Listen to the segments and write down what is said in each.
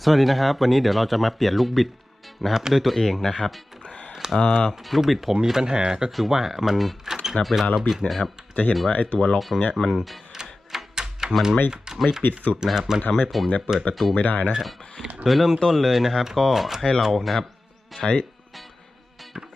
สวัสดีนะครับ วันนี้เดี๋ยวเราจะมาเปลี่ยนลูกบิดนะครับด้วยตัวเองนะครับลูกบิดผมมีปัญหาก็คือว่ามันนะเวลาเราบิดเนี่ยครับจะเห็นว่าไอ้ตัวล็อกตรงเนี้ยมันมันไม่ไม่ปิดสุดนะครับ มันทำให้ผมเนี่ยเปิดประตูไม่ได้นะครับ โดยเริ่มต้นเลยนะครับ ก็ให้เรานะครับใช้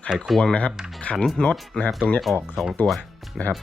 ไขควงนะครับ ขันน็อตนะครับ ตรงนี้ออกสองตัวนะครับ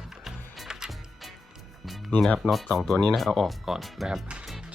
นี่นะครับน็อตสองตัวนี้นะเอาออกก่อนนะครับ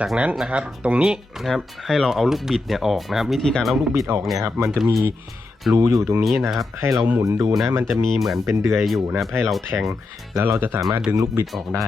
จากนั้นนะครับตรงนี้นะครับให้เราเอาลูกบิดเนี่ยออกนะครับ วิธีการเอาลูกบิดออกเนี่ยครับมันจะมีรูอยู่ตรงนี้นะครับ ให้เราหมุนดูนะ มันจะมีเหมือนเป็นเดือยอยู่นะครับ ให้เราแทงแล้วเราจะสามารถดึงลูกบิดออกได้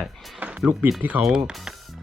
ลูกบิดที่เขา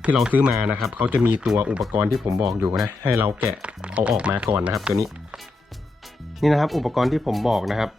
ที่เราซื้อมานะครับเขาจะมีตัวอุปกรณ์ที่ผมบอกอยู่นะ ให้เราแกะเอาออกมาก่อนนะครับ ตัวนี้นี่นะครับ อุปกรณ์ที่ผมบอกนะครับ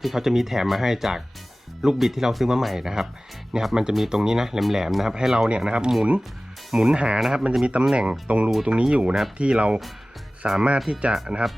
ที่เขาจะมีแถมมาให้จากลูกบิดที่เราซื้อมาใหม่นะครับนี่ครับ มันจะมีตรงนี้นะแหลมๆนะครับ ให้เราเนี่ยนะครับหมุน หมุนหานะครับ มันจะมีตำแหน่งตรงรูตรงนี้อยู่นะครับ ที่เราสามารถที่จะนะครับ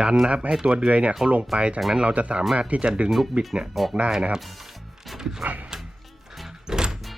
ดันนะครับ ให้ตัวเดือยเนี่ยเขาลงไป จากนั้นเราจะสามารถที่จะดึงลูกบิดเนี่ยออกได้นะครับ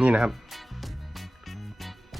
นี่นะครับ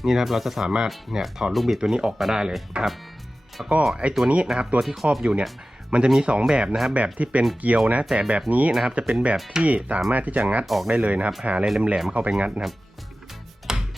นี่นะครับเราจะสามารถเนี่ยถอดลูกบิดตัวนี้ออกมาได้เลยนะครับ แล้วก็ไอ้ตัวนี้นะครับ ตัวที่ครอบอยู่เนี่ยมันจะมี 2 แบบนะครับแบบที่เป็นเกลียวนะ แต่แบบนี้นะครับจะเป็นแบบที่สามารถที่จะงัดออกได้เลยนะครับ หาอะไรแหลมๆเข้าไปงัดนะครับ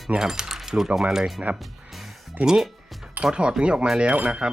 เนี่ยครับ หลุดออกมาเลยนะครับ ทีนี้พอถอดตรงนี้ออกมาแล้วนะครับ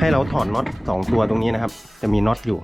ให้เราถอดน็อตสองตัวตรงนี้นะครับ จะมีน็อตอยู่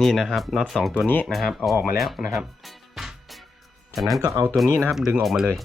นี่นะครับน็อตสองตัวนี้นะครับ เอาออกมาแล้วนะครับ จากนั้นก็เอาตัวนี้นะครับดึงออกมาเลย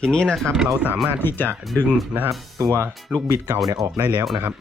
ทีนี้นะครับเราสามารถที่จะดึงนะครับ ตัวลูกบิดเก่าเนี่ยออกได้แล้วนะครับ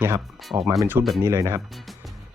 นี่ครับออกมาเป็นชุดแบบนี้เลยนะครับ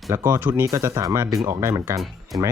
แล้วก็ชุดนี้ก็จะสามารถดึงออกได้เหมือนกันเห็นไหม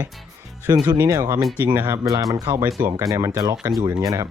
ซึ่งชุดนี้เนี่ยความเป็นจริงนะครับ เวลามันเข้าไปสวมกันเนี่ยมันจะล็อกกันอยู่อย่างเงี้ยนะครับ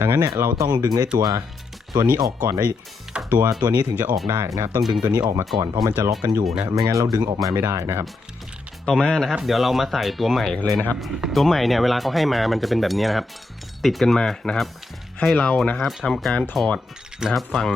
ดังนั้นเนี่ยเราต้องดึงไอ้ตัวตัวนี้ออกก่อนไอ้ตัวตัวนี้ถึงจะออกได้นะครับ ต้องดึงตัวนี้ออกมาก่อนเพราะมันจะล็อกกันอยู่นะไม่งั้นเราดึงออกมาไม่ได้นะครับ ต่อมานะครับ เดี๋ยวเรามาใส่ตัวใหม่เลยนะครับ ตัวใหม่เนี่ยเวลาเขาให้มามันจะเป็นแบบนี้นะครับ ติดกันมานะครับ ให้เรานะครับทำการถอดนะครับ ฝั่ง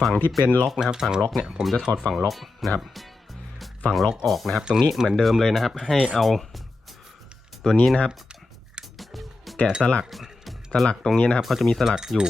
ฝั่งที่เป็นล็อกนะครับ ฝั่งล็อกเนี่ยผมจะถอดฝั่งล็อกนะครับ ฝั่งล็อกออกนะครับ ตรงนี้เหมือนเดิมเลยนะครับ ให้เอาตัวนี้นะครับ แกะสลักสลักตรงนี้นะครับเขาจะมีสลักอยู่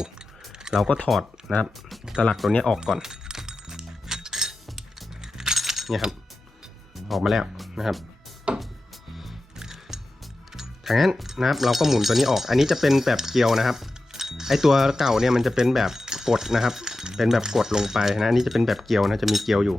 เราก็ถอดนะครับ สลักตัวนี้ออกก่อนเนี่ยครับ ออกมาแล้วนะครับจากนั้นนะครับเราก็หมุนตัวนี้ออก อันนี้จะเป็นแบบเกลียวนะครับ ไอตัวเก่าเนี่ยมันจะเป็นแบบ กดนะครับ เป็นแบบกดลงไปนะอันนี้จะเป็นแบบเกลียวนะจะมีเกลียวอยู่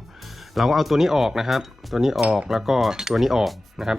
เราก็เอาตัวนี้ออกนะครับ ตัวนี้ออกแล้วก็ตัวนี้ออกนะครับ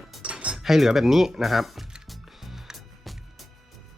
ให้เหลือแบบนี้นะครับ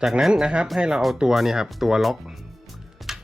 จากนั้นนะครับให้เราเอาตัวนี่ครับตัวล็อก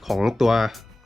ของตัว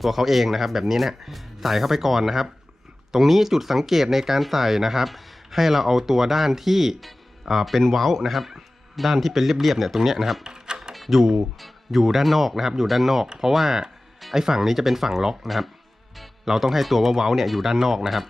ตัวเขาเองนะครับ แบบนี้เนะี่ยใส่เข้าไปก่อนนะครับ ตรงนี้จุดสังเกตในการใส่นะครับ ให้เราเอาตัวด้านที่อ่าเป็นเว้านะครับ ด้านที่เป็นเรียบๆเนี่ยตรงเนี้ยนะครับ อยู่อยู่ด้านนอกนะครับ อยู่ด้านนอก เพราะว่า ไอ้ฝั่งนี้จะเป็นฝั่งล็อกนะครับ เราต้องให้ตัวว่าเว้าเนี่ยอยู่ด้านนอกนะครับ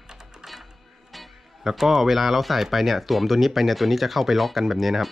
แล้วก็เวลาเราใส่ไปเนี่ยสวมตัวนี้ไปเนี่ยตัวนี้จะเข้าไปล็อกกันแบบนี้นะครับ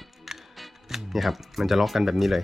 นี่ครับ มันจะล็อกกันแบบนี้เลย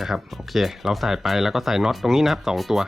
นะครับ โอเค เราใส่ไปแล้วก็ใส่น็อตตรงนี้นะครับสองตัว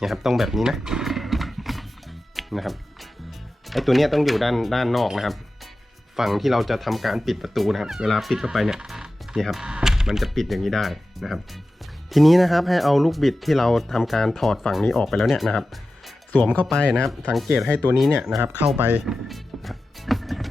นี่ครับต้องแบบนี้นะนะครับไอ้ตัวเนี้ยต้องอยู่ด้านด้านนอกนะครับ ฝั่งที่เราจะทำการปิดประตูนะครับ เวลาปิดเข้าไปเนี่ยนี่ครับ มันจะปิดอย่างนี้ได้นะครับ ทีนี้นะครับให้เอาลูกบิดที่เราทำการถอดฝั่งนี้ออกไปแล้วเนี่ยนะครับ สวมเข้าไปนะครับ สังเกตให้ตัวนี้เนี่ยนะครับ เข้าไป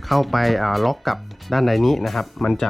เข้าไปอ่าล็อกกับด้านในนี้นะครับ มันจะ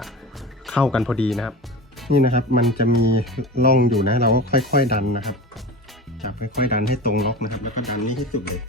เข้ากันพอดีนะครับ นี่นะครับมันจะมีร่องอยู่นะเราก็ค่อย ๆดันนะครับจับค่อยๆดันให้ตรงล็อกนะครับ แล้วก็ดันนี้ให้สุดเลย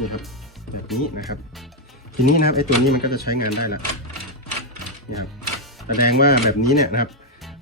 นี่ครับแบบนี้นะครับ ทีนี้นะครับไอ้ตัวนี้มันก็จะใช้งานได้แล้วนี่ครับ แสดงว่าแบบนี้เนี่ยนะครับ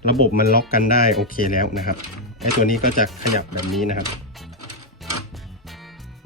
ระบบมันล็อกกันได้โอเคแล้วนะครับไอตัวนี้ก็จะขยับแบบนี้นะครับ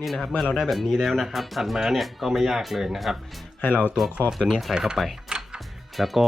นี่นะครับเมื่อเราได้แบบนี้แล้วนะครับถัดมาเนี่ยก็ไม่ยากเลยนะครับ ให้เราตัวครอบตัวนี้ใส่เข้าไป แล้วก็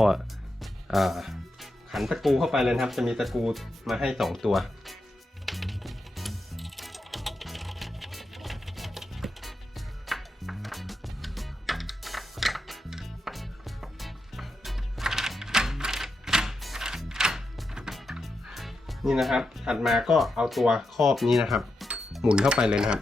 ขันตะกูเข้าไปเลยครับ จะมีตะกูมาให้สองตัว นี่นะครับ ถัดมาก็เอาตัวครอบนี้นะครับ หมุนเข้าไปเลยนะครับ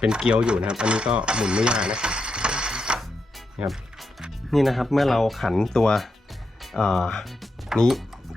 เป็นเกลียวอยู่นะครับ อันนี้ก็หมุนไม่ยากนะครับ นี่นะครับเมื่อเราขันตัวนี้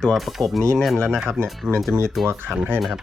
ตัวประกบนี้แน่นแล้วนะครับ เนี่ยมันจะมีตัวขันให้นะครับ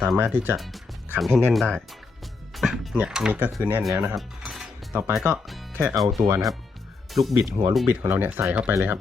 สามารถที่จะขันให้แน่นได้ เนี่ยนี่ก็คือแน่นแล้วนะครับ ต่อไปก็แค่เอาตัวนะครับ ลูกบิดหัวลูกบิดของเราเนี่ยใส่เข้าไปเลยครับ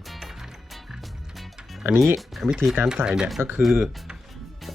อันนี้วิธีการใส่เนี่ยก็คือ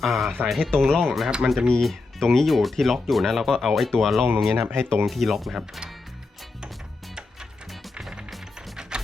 อ่าใส่ให้ตรงร่องนะครับ มันจะมีตรงนี้อยู่ที่ล็อกอยู่นะเราก็เอาไอ้ตัวร่องตรงนี้นะครับให้ตรงที่ล็อกนะครับ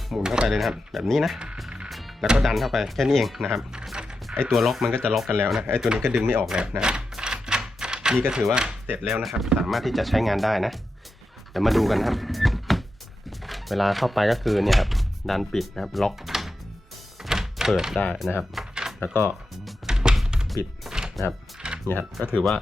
หมุนเข้าไปเลยนะครับ แบบนี้นะ แล้วก็ดันเข้าไปแค่นี้เองนะครับไอ้ตัวล็อกมันก็จะล็อกกันแล้วนะไอ้ตัวนี้ก็ดึงไม่ออกแล้วนะนี่ก็ถือว่าเสร็จแล้วนะครับ สามารถที่จะใช้งานได้นะเดี๋ยวมาดูกันครับ เวลาเข้าไปก็คือเนี่ยครับดันปิดนะครับล็อก เปิดได้นะครับ แล้วก็ปิดนะครับนี่ครับก็ถือว่า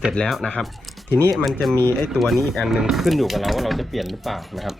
เสร็จแล้วนะครับ ทีนี้มันจะมีไอ้ตัวนี้อีกอันหนึงขึ้นอยู่กับเราว่าเราจะเปลี่ยนหรือเปล่านะครับ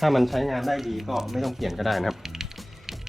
ถ้ามันใช้งานได้ดีก็ไม่ต้องเปลี่ยนก็ได้นะครับ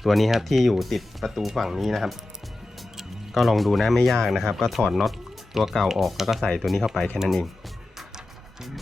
ตัวนี้ครับที่อยู่ติดประตูฝั่งนี้นะครับ ก็ลองดูนะไม่ยากนะครับ ก็ถอดน็อตตัวเก่าออกแล้วก็ใส่ตัวนี้เข้าไปแค่นั้นเอง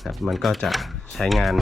ครับมันก็จะใช้งาน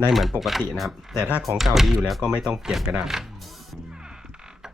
ได้เหมือนปกตินะครับ แต่ถ้าของเก่าดีอยู่แล้วก็ไม่ต้องเปลี่ยนก็ได้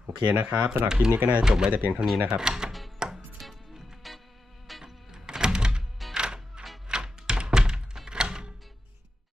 โอเคนะครับสำหรับคลิปนี้ก็น่าจะจบไว้แต่เพียงเท่านี้นะครับ